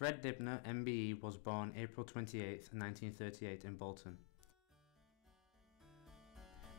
Fred Dibnah, MBE, was born April 28, 1938 in Bolton.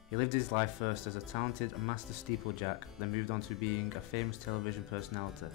He lived his life first as a talented master steeplejack, then moved on to being a famous television personality,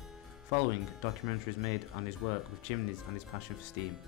following documentaries made on his work with chimneys and his passion for steam.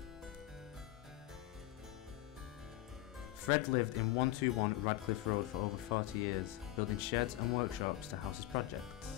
Fred lived in 121 Radcliffe Road for over 40 years, building sheds and workshops to house his projects.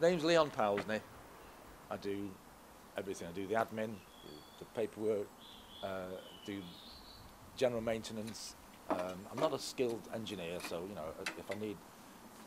Name's Leon Powlesney. I do everything. I do the admin, the paperwork, uh, do general maintenance. Um, I'm not a skilled engineer, so you know if I need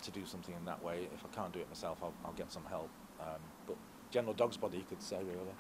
to do something in that way, if I can't do it myself, I'll, I'll get some help. Um, but general dog's body, you could say, really.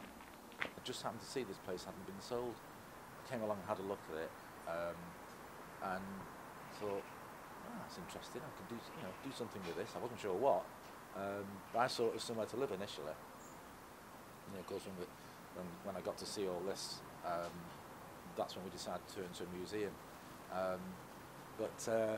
I just happened to see this place hadn't been sold. I came along and had a look at it, um, and thought, oh, that's interesting. I could do, you know, do something with this. I wasn't sure what. Um, I saw it as somewhere to live initially. And of course, when, we, when, when, I got to see all this, um, that's when we decided to turn into a museum. Um, but uh,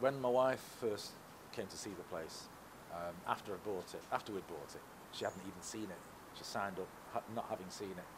when my wife first came to see the place, um, after I bought it, after we'd bought it, she hadn't even seen it. She signed up ha not having seen it.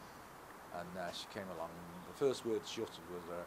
And uh, she came along, and the first word she uttered was, uh,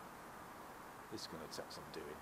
this is going to take some doing.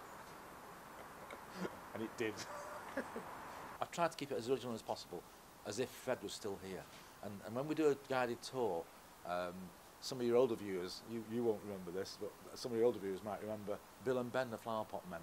and it did. I've tried to keep it as original as possible, as if Fred was still here. And, and when we do a guided tour, um, some of your older viewers, you, you won't remember this, but some of your older viewers might remember Bill and Ben, the flower pot men.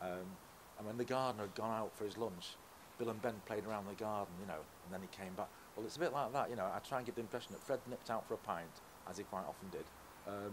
Um, and when the gardener had gone out for his lunch, Bill and Ben played around the garden, you know, and then he came back. Well, it's a bit like that, you know. I try and give the impression that Fred nipped out for a pint, as he quite often did, um,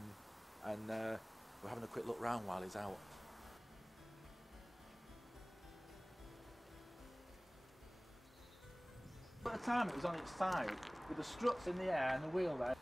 and uh, we're having a quick look round while he's out. Time it was on its side, with the struts in the air and the wheel there.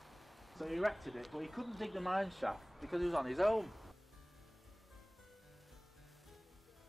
So he erected it, but he couldn't dig the mine shaft because he was on his own.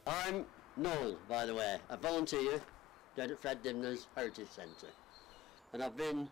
I'm Noel, by the way. I volunteer down at Fred Dibnah's Heritage Centre. And I've been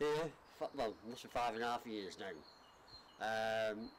here, for, well, must be five and a half years now. Um,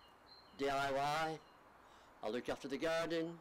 DIY, I look after the garden,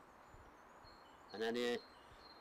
and any,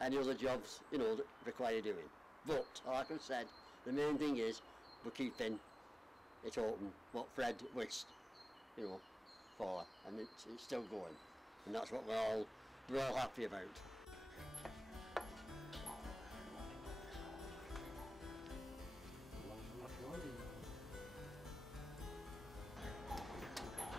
any other jobs, you know, that require doing. But, like I said, the main thing is we're keeping it open, what Fred wished, you know, for, and it's, it's still going. And that's what we're all, we're all happy about.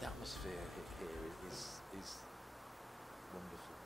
The atmosphere here is, is wonderful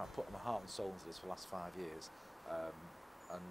I've put my heart and soul into this for the last five years um, and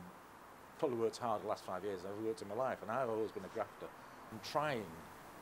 probably worked hard the last five years I've worked in my life and I've always been a grafter. I'm trying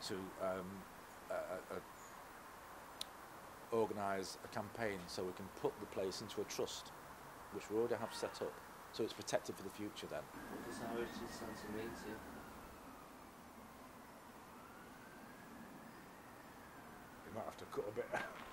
to um, uh, uh, organise a campaign so we can put the place into a trust, which we already have set up, so it's protected for the future then. This Heritage Centre means you. We might have to cut a bit.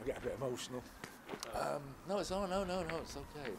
I get a bit emotional. Um, no, it's oh no no no it's okay.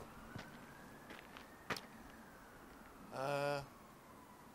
Uh,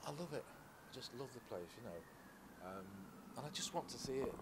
I love it. I just love the place, you know, um, and I just want to see it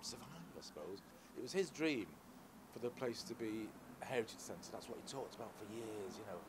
survive, I suppose. It was his dream for the place to be a heritage centre. That's what he talked about for years, you know.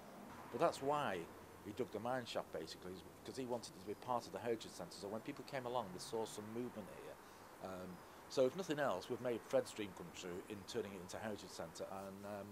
But that's why he dug the mine shaft, basically, because he wanted it to be part of the heritage centre. So when people came along, they saw some movement here. Um, so if nothing else, we've made Fred's dream come true in turning it into a heritage centre. And um,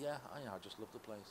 yeah, I, I just love the place.